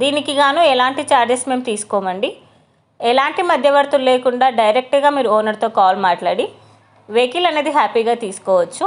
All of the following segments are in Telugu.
దీనికి గాను ఎలాంటి ఛార్జెస్ మేము తీసుకోమండి. ఎలాంటి మధ్యవర్తులు లేకుండా డైరెక్ట్గా మీరు ఓనర్తో కాల్ మాట్లాడి వెహికల్ అనేది హ్యాపీగా తీసుకోవచ్చు.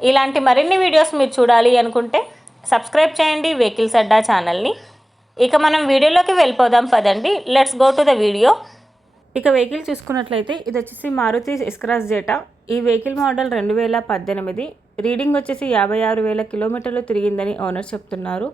ఇలాంటి మరిన్ని వీడియోస్ మీరు చూడాలి అనుకుంటే సబ్స్క్రైబ్ చేయండి వెహికల్స్ అడ్డా ఛానల్ని ఇక మనం వీడియోలోకి వెళ్ళిపోదాం పదండి. Let's go to the video ఇక వెహికల్ చూసుకున్నట్లయితే ఇది వచ్చేసి మారుతి ఎస్క్రాస్ జేటా ఈ వెహికల్ మోడల్ రెండు వేల పద్దెనిమిది. రీడింగ్ వచ్చేసి యాభై ఆరు వేల కిలోమీటర్లు తిరిగిందని ఓనర్ చెప్తున్నారు.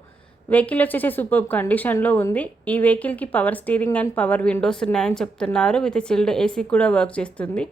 వెహికల్ వచ్చేసి సూపర్ కండిషన్లో ఉంది. ఈ వెహికల్కి power steering and power windows ఉన్నాయని చెప్తున్నారు. విత్ చిల్డ్ ఏసీ కూడా వర్క్ చేస్తుంది.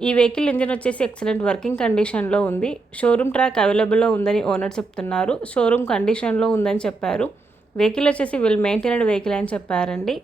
ఈ వెహికల్ ఇంజన్ వచ్చేసి ఎక్సలెంట్ వర్కింగ్ కండిషన్లో ఉంది. షోరూమ్ ట్రాక్ అవైలబుల్లో ఉందని ఓనర్ చెప్తున్నారు. షోరూమ్ కండిషన్లో ఉందని చెప్పారు. వెహికల్ వచ్చేసి విల్ మెయింటైనడ్ వెహికల్ అని చెప్పారండి.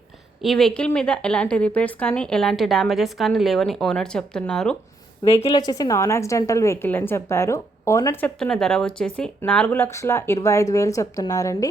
ఈ వెహికల్ మీద ఎలాంటి రిపేర్స్ కానీ ఎలాంటి డ్యామేజెస్ కానీ లేవని ఓనర్ చెప్తున్నారు. వెహికల్ వచ్చేసి నాన్ యాక్సిడెంటల్ వెహికల్ అని చెప్పారు. ఓనర్ చెప్తున్న ధర వచ్చేసి నాలుగు లక్షల ఇరవై ఐదు వేలు చెప్తున్నారండి.